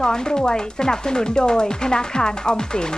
สอนรวย สนับสนุนโดยธนาคารออมสิน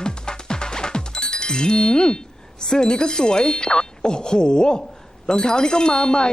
อืมเสื้อนี้ก็สวย โอ้โห รองเท้านี้ก็มาใหม่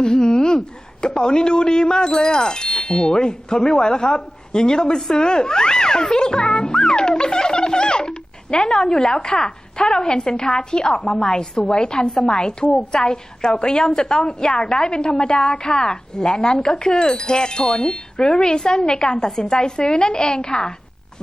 อื้อหือกระเป๋านี่ดูดีมากเลยอะโอ้ยทนไม่ไหวแล้วครับ อย่างนี้ต้องไปซื้อแน่นอนอยู่แล้วค่ะ ถ้าเราเห็นสินค้าที่ออกมาใหม่สวยทันสมัยถูกใจ เราก็ย่อมจะต้องอยากได้เป็นธรรมดาค่ะ และนั่นก็คือเหตุผลหรือ reason ในการตัดสินใจซื้อนั่นเองค่ะ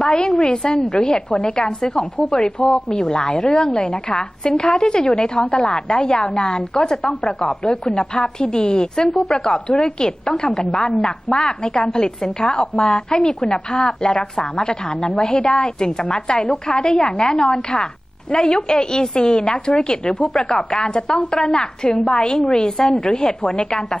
buying reason หรือเหตุผลในการซื้อของผู้บริโภคมีอยู่หลายเรื่องเลยนะคะ สินค้าที่จะอยู่ในท้องตลาดได้ยาวนาน ก็จะต้องประกอบด้วยคุณภาพที่ดี ซึ่งผู้ประกอบธุรกิจต้องทำกันบ้านหนักมาก ในการผลิตสินค้าออกมา ให้มีคุณภาพและรักษามาตรฐานนั้นไว้ให้ได้ จึงจะมัดใจลูกค้าได้อย่างแน่นอนค่ะ ในยุค AEC นักธุรกิจหรือผู้ประกอบการจะต้องตระหนักถึง buying reason หรือเหตุผลในการตัด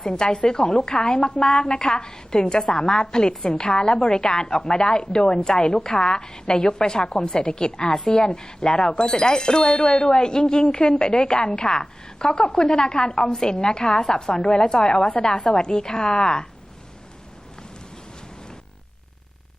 สินใจซื้อของลูกค้าให้มาก ๆ นะคะ ถึงจะสามารถผลิตสินค้าและบริการออกมาได้โดนใจลูกค้า ในยุคประชาคมเศรษฐกิจอาเซียน และเราก็จะได้รวยรวยรวยยิ่งยิ่งขึ้นไปด้วยกันค่ะ ขอขอบคุณธนาคารออมสินนะคะ สับสอนรวยและจอยอวัสดาสวัสดีค่ะ